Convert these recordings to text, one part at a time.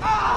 Pass,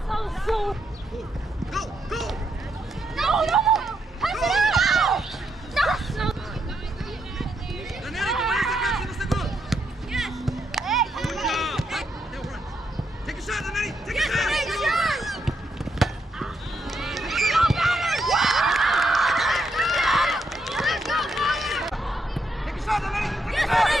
Hey!